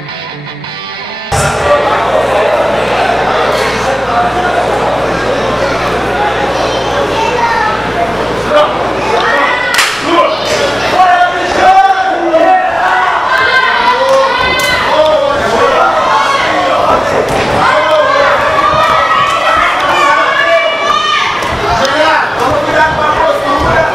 Não